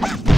Ah!